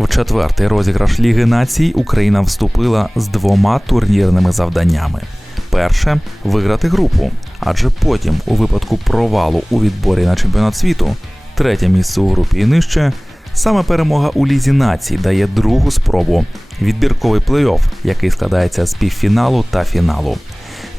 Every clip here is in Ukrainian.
В четвертий розіграш Ліги націй Україна вступила з двома турнірними завданнями. Перше виграти групу, адже потім, у випадку провалу у відборі на чемпіонат світу, третє місце у групі і нижче, саме перемога у лізі націй дає другу спробу відбірковий плей-офф, який складається з півфіналу та фіналу.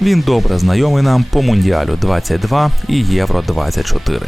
Він добре знайомий нам по Мундіалю 22 і Євро 24.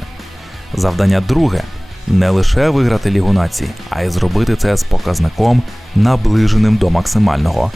Завдання друге не лише виграти Лігу націй, а й зробити це з показником наближеним до максимального.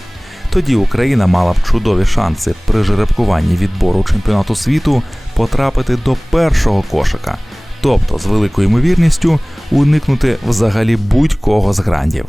Тоді Україна мала б чудові шанси при жеребкуванні відбору чемпіонату світу потрапити до першого кошика, тобто з великою ймовірністю уникнути взагалі будь-кого з грандів.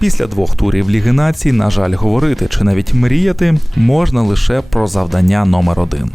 Після двох турів Ліги націй, на жаль, говорити чи навіть мріяти можна лише про завдання номер один.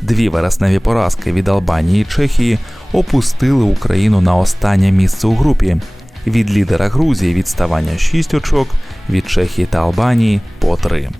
Дві вересневі поразки від Албанії і Чехії опустили Україну на останнє місце у групі. Від лідера Грузії відставання 6 очок, від Чехії та Албанії по 3.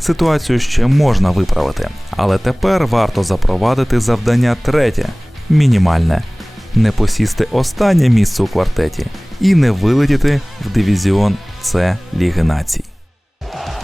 Ситуацію ще можна виправити, але тепер варто запровадити завдання третє мінімальне не посісти останнє місце у квартеті і не вилетіти в дивізіон С Ліги націй.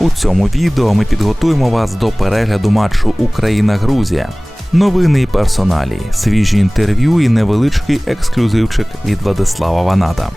У цьому відео ми підготуємо вас до перегляду матчу Україна-Грузія. Новини і персоналії, свіжі інтерв'ю і невеличкий ексклюзивчик від Владислава Ваната.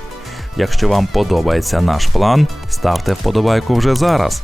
Якщо вам подобається наш план, ставте вподобайку вже зараз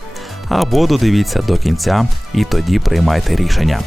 або додивіться до кінця і тоді приймайте рішення.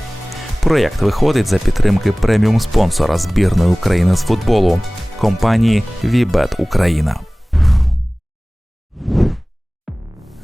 Проєкт виходить за підтримки преміум спонсора збірної України з футболу компанії Вібет Україна.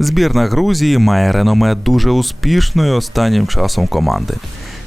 Збірна Грузії має реноме дуже успішної останнім часом команди.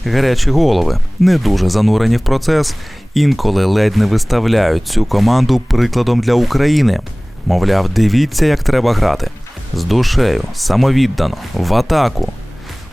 Гарячі голови не дуже занурені в процес, інколи ледь не виставляють цю команду прикладом для України. Мовляв, дивіться, як треба грати з душею, самовіддано, в атаку.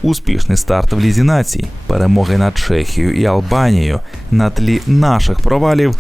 Успішний старт в лізі націй, перемоги над Чехією і Албанією на тлі наших провалів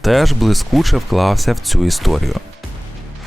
теж блискуче вклався в цю історію.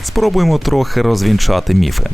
Спробуємо трохи розвінчати міфи.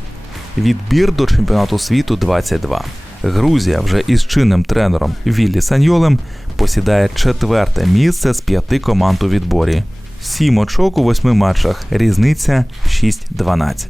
Відбір до чемпіонату світу 22. Грузія вже із чинним тренером Віллі Саньолем посідає четверте місце з п'яти команд у відборі. Сім очок у восьми матчах, різниця 6-12.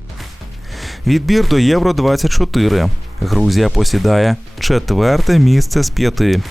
Відбір до Євро 24. Грузія посідає четверте місце з п'яти.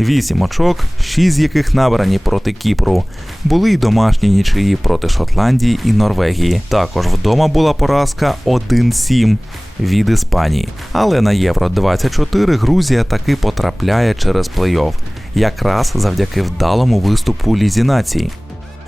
Вісім очок, шість з яких набрані проти Кіпру. Були й домашні нічиї проти Шотландії і Норвегії. Також вдома була поразка 1-7 від Іспанії. Але на Євро 24 Грузія таки потрапляє через плей-офф, якраз завдяки вдалому виступу Лізі націй.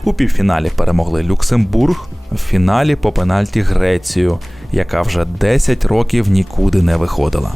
У півфіналі перемогли Люксембург, в фіналі по пенальті Грецію, яка вже 10 років нікуди не виходила.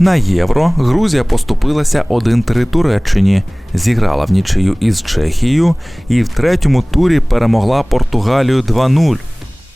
На євро Грузія поступилася 1-3 Туреччині, зіграла в нічию із Чехією і в третьому турі перемогла Португалію 2-0.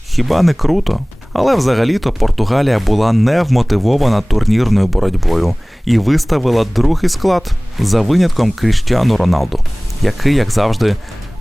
Хіба не круто? Але взагалі-то Португалія була не вмотивована турнірною боротьбою і виставила другий склад за винятком Кріштіану Роналду, який, як завжди,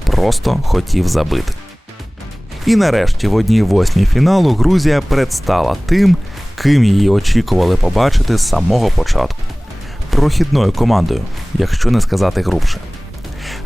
просто хотів забити. І нарешті в одній восьмій фіналу Грузія предстала тим, ким її очікували побачити з самого початку. Прохідною командою, якщо не сказати грубше.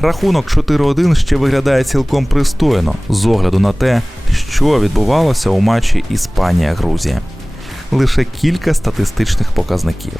Рахунок 4-1 ще виглядає цілком пристойно з огляду на те, що відбувалося у матчі Іспанія-Грузія. Лише кілька статистичних показників: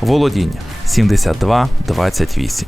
володіння 72-28,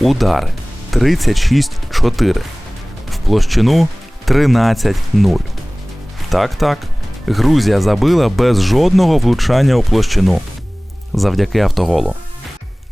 удари 36-4, в площину 13-0. Так, так. Грузія забила без жодного влучання у площину завдяки автоголу.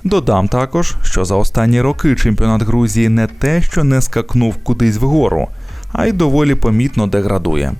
Додам також, що за останні роки чемпіонат Грузії не те, що не скакнув кудись вгору, а й доволі помітно деградує.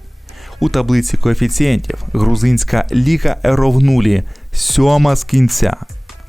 У таблиці коефіцієнтів грузинська ліга Еровнулі сьома з кінця.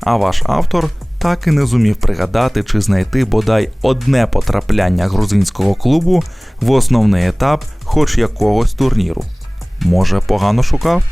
А ваш автор так і не зумів пригадати чи знайти бодай одне потрапляння грузинського клубу в основний етап хоч якогось турніру. Може, погано шукав?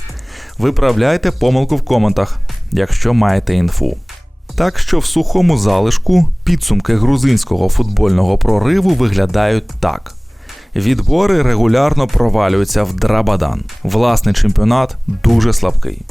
Виправляйте помилку в коментах, якщо маєте інфу. Так що в сухому залишку підсумки грузинського футбольного прориву виглядають так. Відбори регулярно провалюються в Драбадан. Власний чемпіонат дуже слабкий.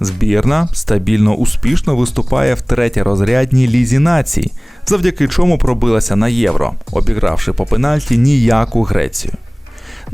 Збірна стабільно успішно виступає в третєрозрядній лізі націй, завдяки чому пробилася на євро, обігравши по пенальті ніяку Грецію.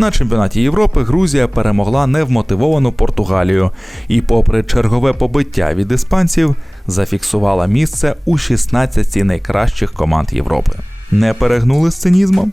На чемпіонаті Європи Грузія перемогла невмотивовану Португалію і, попри чергове побиття від іспанців, зафіксувала місце у 16 найкращих команд Європи. Не перегнули з цинізмом?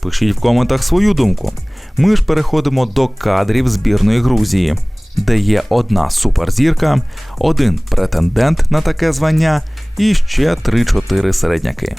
Пишіть в коментах свою думку. Ми ж переходимо до кадрів збірної Грузії, де є одна суперзірка, один претендент на таке звання і ще 3-4 середняки.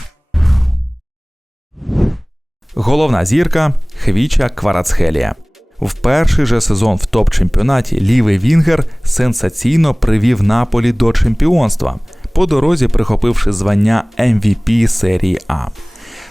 Головна зірка Хвіча Кварацхелія. В перший же сезон в топ-чемпіонаті лівий Вінгер сенсаційно привів Наполі до чемпіонства, по дорозі прихопивши звання MVP серії А.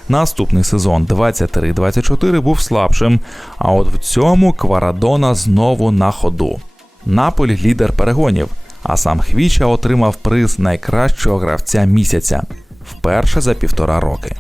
Наступний сезон 23-24 був слабшим, а от в цьому Кварадона знову на ходу. Наполі лідер перегонів, а сам Хвіча отримав приз найкращого гравця місяця вперше за півтора роки.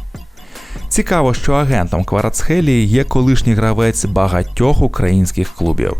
Цікаво, що агентом Кварацхелії є колишній гравець багатьох українських клубів.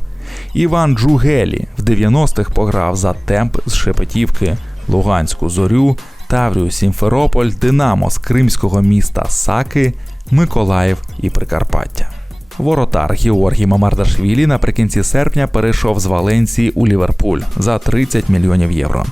Іван Джугелі в 90-х пограв за темп з Шепетівки, Луганську Зорю, Таврію Сімферополь, Динамо з кримського міста Саки, Миколаїв і Прикарпаття. Воротар Георгій Мамардашвілі наприкінці серпня перейшов з Валенції у Ліверпуль за 30 мільйонів євро.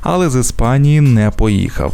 Але з Іспанії не поїхав.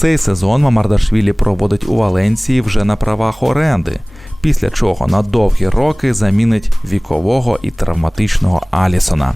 Цей сезон Мамардашвілі проводить у Валенції вже на правах оренди, після чого на довгі роки замінить вікового і травматичного Алісона,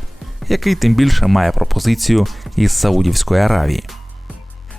який тим більше має пропозицію із Саудівської Аравії.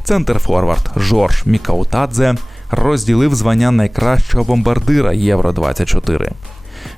Центр Форвард Жорж Мікаутадзе розділив звання найкращого бомбардира Євро 24.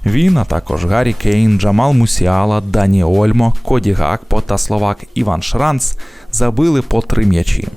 Він, а також Гаррі Кейн, Джамал Мусіала, Дані Ольмо, Коді Гакпо та словак Іван Шранц забили по три м'ячі.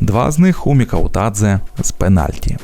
Два з них у Мікаутадзе з пенальті.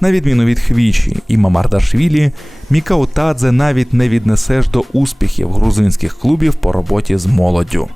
На відміну від Хвічі і Мамардашвілі, Мікаутадзе навіть не віднесеш до успіхів грузинських клубів по роботі з молоддю.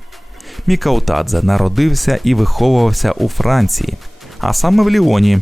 Мікаутадзе народився і виховувався у Франції, а саме в Ліоні,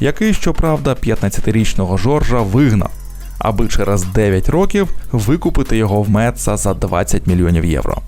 який, щоправда, 15-річного Жоржа вигнав, аби через 9 років викупити його в Меца за 20 мільйонів євро.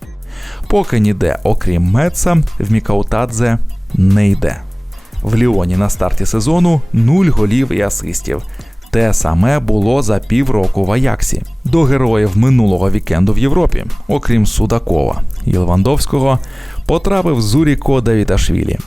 Поки ніде, окрім Меца, в Мікаутадзе не йде. В Ліоні на старті сезону 0 голів і асистів. Те саме було за півроку в Аяксі. До героїв минулого вікенду в Європі, окрім Судакова і Левандовського, потрапив Зуріко Давіташвілі.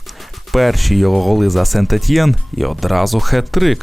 Перші його голи за Сент-Етьєн і одразу хет-трик.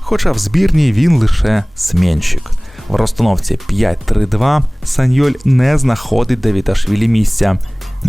Хоча в збірній він лише смінщик. В розстановці 5-3-2 Саньоль не знаходить Давіташвілі місця.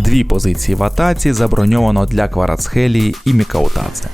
Дві позиції в атаці заброньовано для Кварацхелії і Мікаутадзе.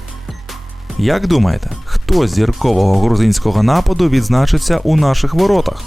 Як думаєте, хто з зіркового грузинського нападу відзначиться у наших воротах?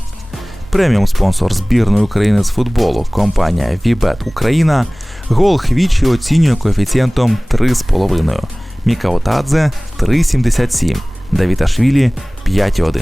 Преміум спонсор збірної України з футболу компанія Вібет Україна гол Хвічі оцінює коефіцієнтом 3,5, Мікаутадзе 3,77, Давіташвілі 5,1.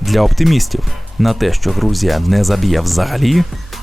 Для оптимістів на те, що Грузія не заб'є взагалі,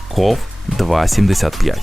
ков 2,75.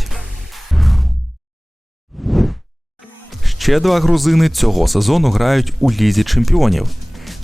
Ще два грузини цього сезону грають у лізі чемпіонів.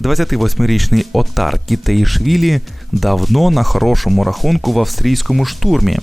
28-річний Отар Кітеїшвілі давно на хорошому рахунку в австрійському штурмі.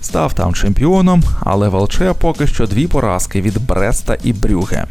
Став там чемпіоном, але волче поки що дві поразки від Бреста і Брюге.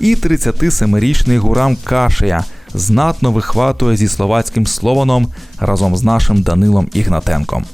І 37-річний Гурам Кашия знатно вихватує зі словацьким Слованом разом з нашим Данилом Ігнатенком.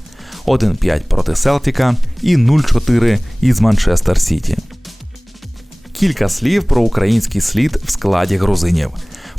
1-5 проти Селтіка і 0-4 із Манчестер Сіті. Кілька слів про український слід в складі грузинів.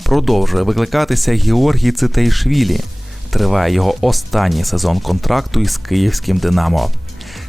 Продовжує викликатися Георгій Цитейшвілі. Триває його останній сезон контракту із київським Динамо.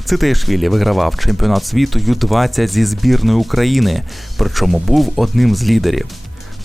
Цитейшвілі вигравав чемпіонат світу Ю-20 зі збірної України, причому був одним з лідерів.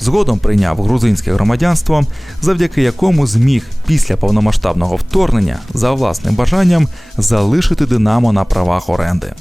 Згодом прийняв грузинське громадянство, завдяки якому зміг після повномасштабного вторгнення за власним бажанням залишити Динамо на правах оренди.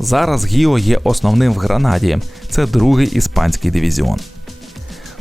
Зараз Гіо є основним в Гранаді, це другий іспанський дивізіон.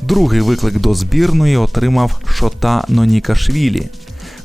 Другий виклик до збірної отримав Шота Нонікашвілі.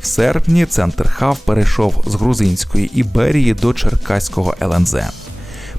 В серпні центр Хав перейшов з грузинської Іберії до черкаського ЛНЗ.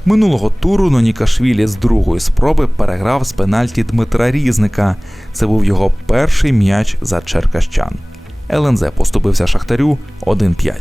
Минулого туру Нонікашвілі з другої спроби переграв з пенальті Дмитра Різника. Це був його перший м'яч за черкащан. ЛНЗ поступився Шахтарю 1-5.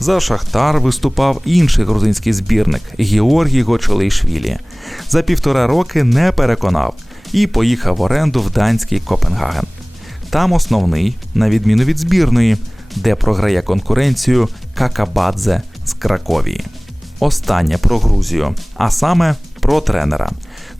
За Шахтар виступав інший грузинський збірник Георгій Гочолейшвілі. За півтора роки не переконав і поїхав в оренду в данський Копенгаген. Там основний, на відміну від збірної, де програє конкуренцію Какабадзе з Краковії. Останнє про Грузію, а саме про тренера.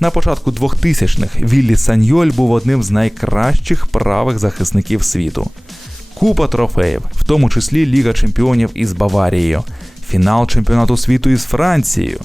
На початку 2000-х Віллі Саньоль був одним з найкращих правих захисників світу. Купа трофеїв, в тому числі Ліга чемпіонів із Баварією, фінал чемпіонату світу із Францією,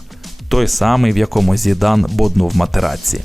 той самий, в якому Зідан боднув матераці.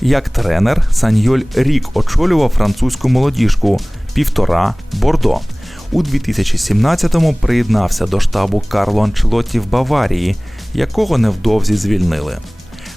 Як тренер, Саньоль рік очолював французьку молодіжку півтора Бордо. У 2017-му приєднався до штабу Карло Анчелотті в Баварії, якого невдовзі звільнили.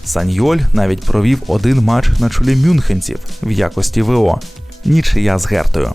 Саньоль навіть провів один матч на чолі мюнхенців в якості ВО нічия з Гертою.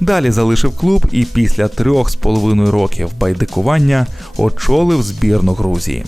Далі залишив клуб і після трьох з половиною років байдикування очолив збірну Грузії.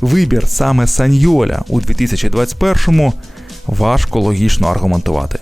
Вибір саме Саньоля у 2021-му важко логічно аргументувати.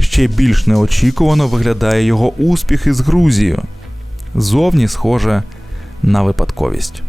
Ще більш неочікувано виглядає його успіх із Грузією. Зовні схоже на випадковість.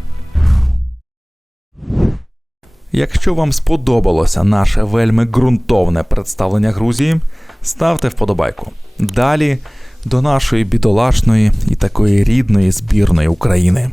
Якщо вам сподобалося наше вельми ґрунтовне представлення Грузії, ставте вподобайку. Далі до нашої бідолашної і такої рідної збірної України.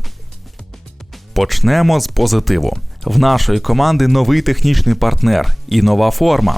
Почнемо з позитиву. В нашої команди новий технічний партнер і нова форма.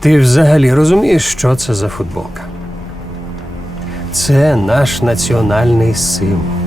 Ти взагалі розумієш, що це за футболка? Це наш національний символ.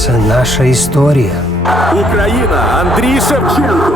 Це наша історія. Україна, Андрій Шевченко.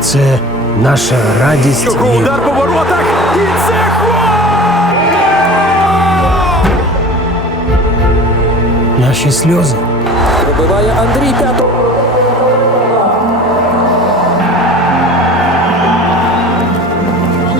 Це наша радість. Його удар по воротах. І це наші сльози. Пробиває Андрій П'ятов.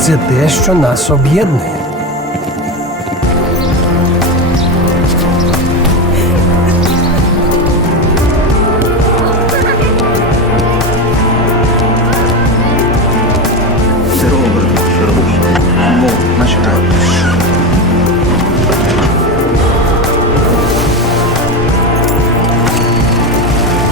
Це те, що нас об'єднує.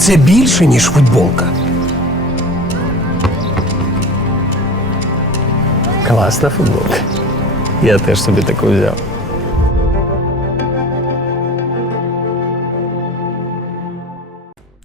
Це більше, ніж футболка. Класна футболка. Я теж собі таку взяв.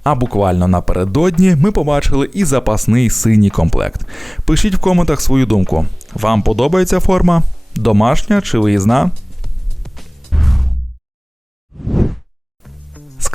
А буквально напередодні ми побачили і запасний синій комплект. Пишіть в коментах свою думку. Вам подобається форма? Домашня чи виїзна?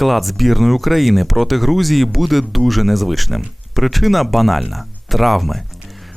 Склад збірної України проти Грузії буде дуже незвичним. Причина банальна травми.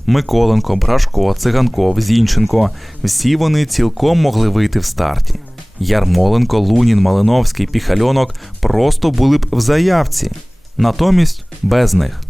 Миколенко, Брашко, Циганков, Зінченко всі вони цілком могли вийти в старті. Ярмоленко, Лунін, Малиновський, Піхальонок просто були б в заявці. Натомість без них.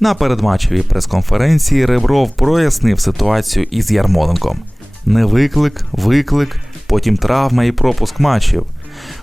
На передматчевій прес-конференції Ребров прояснив ситуацію із Ярмоленком. Не виклик, виклик, потім травма і пропуск матчів.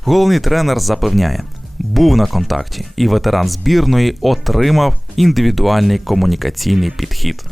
Головний тренер запевняє, був на контакті, і ветеран збірної отримав індивідуальний комунікаційний підхід.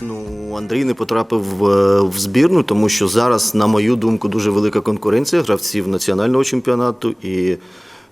Ну, Андрій не потрапив в, в збірну, тому що зараз, на мою думку, дуже велика конкуренція гравців національного чемпіонату. І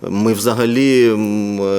ми взагалі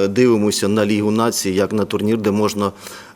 дивимося на Лігу націй як на турнір, де можна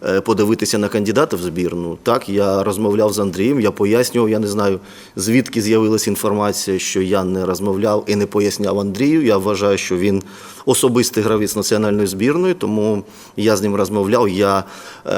е, подивитися на кандидата в збірну. Так, я розмовляв з Андрієм, я пояснював, я не знаю, звідки з'явилася інформація, що я не розмовляв і не поясняв Андрію. Я вважаю, що він особистий гравець національної збірної, тому я з ним розмовляв. Я е,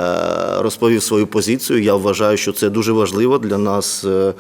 розповів свою позицію. Я вважаю, що це дуже важливо для нас е,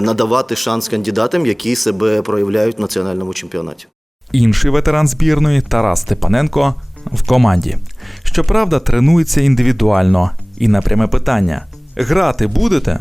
надавати шанс кандидатам, які себе проявляють в національному чемпіонаті. Інший ветеран збірної Тарас Степаненко в команді. Щоправда, тренується індивідуально. І на пряме питання: грати будете?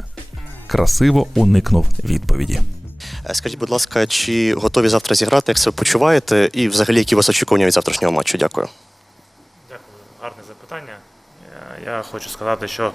Красиво уникнув відповіді. Е, Скажіть, будь ласка, чи готові завтра зіграти, як себе почуваєте, і взагалі які у вас очікування від завтрашнього матчу? Дякую. Дякую, гарне запитання. Я, хочу сказати, що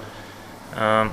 е,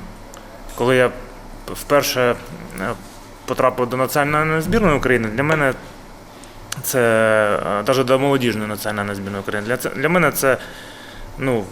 коли я вперше е, потрапив до національної збірної України, для мене це е, навіть до молодіжної національної збірної України. Для, для мене це ну,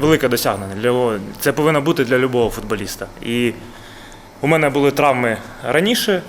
велике досягнення. Для, це повинно бути для любого футболіста. І у мене були травми раніше,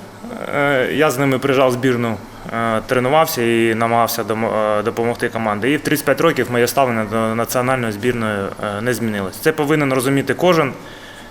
е, я з ними приїжджав збірну, е, тренувався і намагався е, допомогти команді. І в 35 років моє ставлення до національної збірної е, не змінилось. Це повинен розуміти кожен,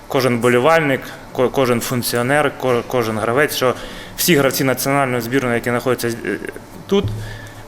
кожен болівальник, кожен функціонер, кожен гравець, що всі гравці національної збірної, які знаходяться е, тут,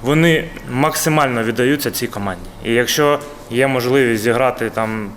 вони максимально віддаються цій команді. І якщо є можливість зіграти там,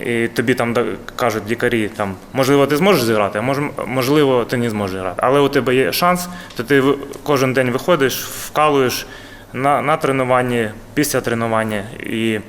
і тобі там кажуть лікарі, там, можливо, ти зможеш зіграти, а можливо, ти не зможеш зіграти. Але у тебе є шанс, то ти кожен день виходиш, вкалуєш на, на тренуванні, після тренування і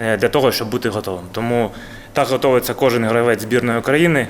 е, для того, щоб бути готовим. Тому так готується кожен гравець збірної України.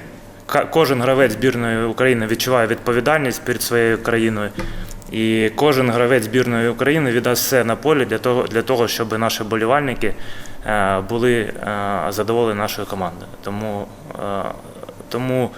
Кожен гравець збірної України відчуває відповідальність перед своєю країною. І кожен гравець збірної України віддасть все на полі для того, для того щоб наші болівальники е, були е, задоволені нашою командою. Тому, е, тому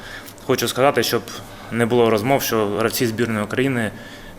хочу сказати, щоб не було розмов, що гравці збірної України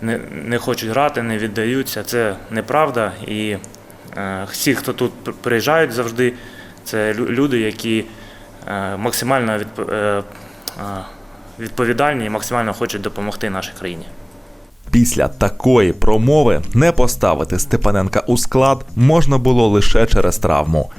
не, не хочуть грати, не віддаються. Це неправда. І всі, хто тут приїжджають завжди, це лю- люди, які максимально відп- відповідальні і максимально хочуть допомогти нашій країні. Після такої промови не поставити Степаненка у склад можна було лише через травму.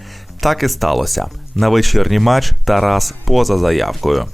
Так і сталося. На вечірній матч Тарас поза заявкою.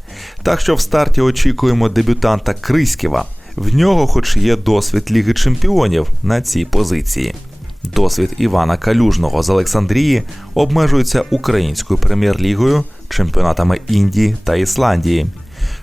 Так що в старті очікуємо дебютанта Криськіва. В нього, хоч є досвід Ліги Чемпіонів на цій позиції. Досвід Івана Калюжного з Олександрії обмежується українською прем'єр-лігою, чемпіонатами Індії та Ісландії.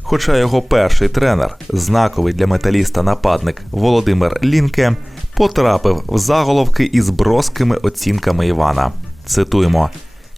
Хоча його перший тренер, знаковий для металіста нападник Володимир Лінке, потрапив в заголовки із броскими оцінками Івана. Цитуємо: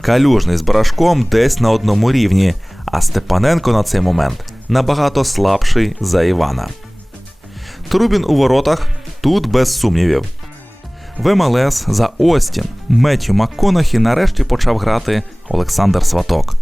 Калюжний з Барашком десь на одному рівні, а Степаненко на цей момент набагато слабший за Івана. Трубін у воротах тут без сумнівів. В МЛС за Остін Меттю МакКонахі нарешті почав грати Олександр Сваток.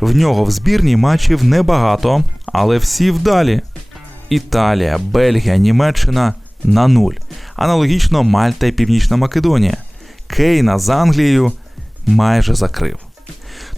В нього в збірній матчів небагато, але всі вдалі. Італія, Бельгія, Німеччина на нуль. Аналогічно Мальта і Північна Македонія. Кейна з Англією майже закрив.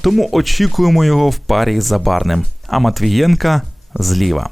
Тому очікуємо його в парі із Забарним, а Матвієнка зліва.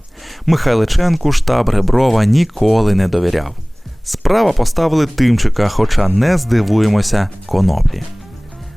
Михайличенку штаб Реброва ніколи не довіряв. Справа поставили Тимчика, хоча не здивуємося коноплі.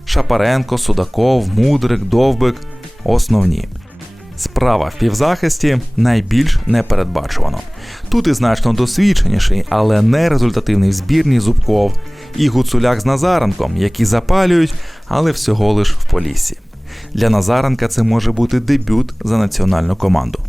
Шапаренко, Судаков, Мудрик, Довбик основні. Справа в півзахисті найбільш непередбачувано. Тут і значно досвідченіший, але не результативний в збірні Зубков і Гуцуляк з Назаренком, які запалюють, але всього лиш в полісі. Для Назаренка це може бути дебют за національну команду.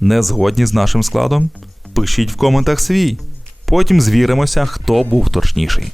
Не згодні з нашим складом? Пишіть в коментах свій. Потім звіримося, хто був точніший.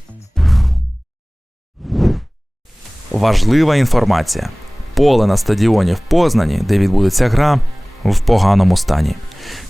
Важлива інформація. Поле на стадіоні в Познані, де відбудеться гра, в поганому стані.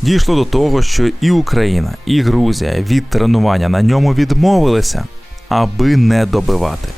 Дійшло до того, що і Україна, і Грузія від тренування на ньому відмовилися, аби не добивати.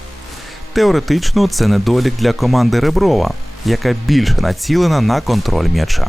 Теоретично це недолік для команди Реброва, яка більше націлена на контроль м'яча.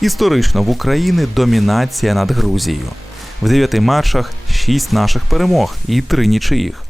Історично в Україні домінація над Грузією. В 9 матчах 6 наших перемог і 3 нічиїх.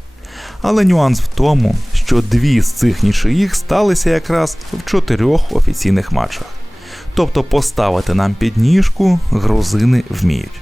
Але нюанс в тому, що дві з цих нічиїх сталися якраз в чотирьох офіційних матчах. Тобто поставити нам підніжку грузини вміють.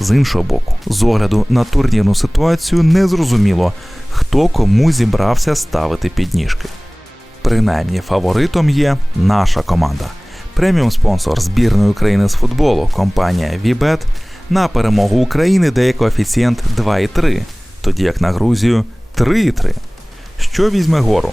З іншого боку, з огляду на турнірну ситуацію не зрозуміло, хто кому зібрався ставити підніжки. Принаймні фаворитом є наша команда. Преміум спонсор збірної України з футболу компанія Vbet на перемогу України дає коефіцієнт 2,3, тоді як на Грузію 3,3. Що візьме гору?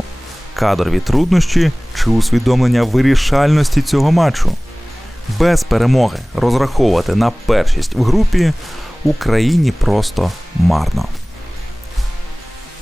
Кадрові труднощі чи усвідомлення вирішальності цього матчу? Без перемоги розраховувати на першість в групі Україні просто марно.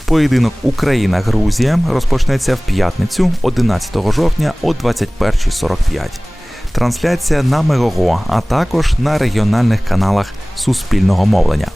Поєдинок Україна-Грузія розпочнеться в п'ятницю 11 жовтня о 21.45. Трансляція на Мегого, а також на регіональних каналах Суспільного мовлення.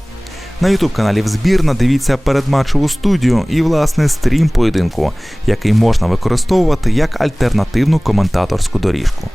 На ютуб каналі Взбірна дивіться передматчеву студію і власне стрім поєдинку, який можна використовувати як альтернативну коментаторську доріжку.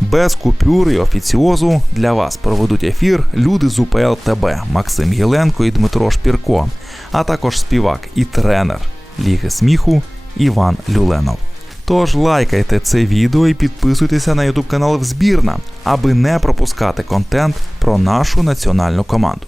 Без купюр і офіціозу для вас проведуть ефір люди з УПЛ ТБ Максим Єленко і Дмитро Шпірко, а також співак і тренер Ліги сміху Іван Люленов. Тож лайкайте це відео і підписуйтеся на YouTube канал Взбірна, аби не пропускати контент про нашу національну команду.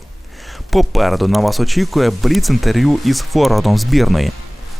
Попереду на вас очікує бліц-інтерв'ю із форвардом збірної.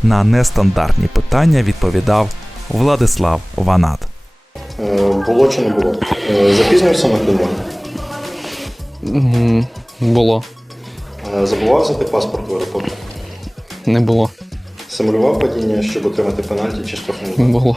На нестандартні питання відповідав Владислав Ванат. Е, Було чи не було? Е, Запізнився на тренування? Було, Е, Забував взяти паспорт в аеропорту? не було, Симулював падіння, щоб отримати пенальті чи штрафний було,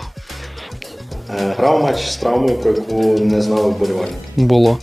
Грав матч з травмою, про яку не знали вболівальники. було,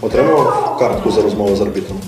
Отримав картку за розмову з арбітром.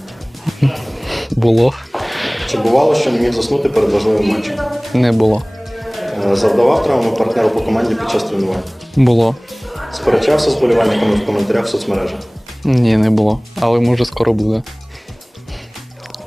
Було, Чи бувало, що не міг заснути перед важливим матчем? не було, Е, Завдавав травму партнеру по команді під час тренувань? було. Сперечався з вболівальниками в коментарях в соцмережах? Ні, не було. Але може скоро буде.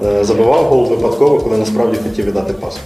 Е, Забивав гол випадково, коли насправді хотів віддати пас?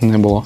Не було.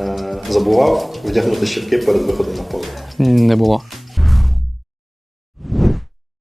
Е, Забував вдягнути щитки перед виходом на поле? Не було.